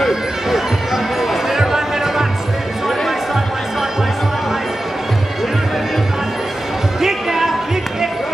Kick now, kick, kick.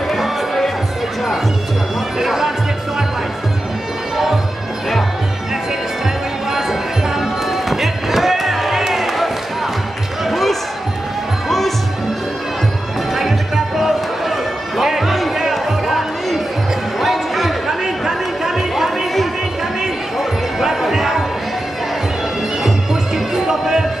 pensamento.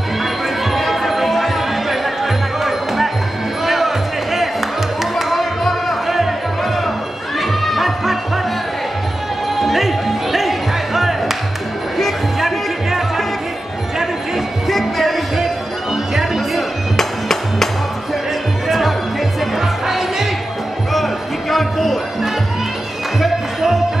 Okay.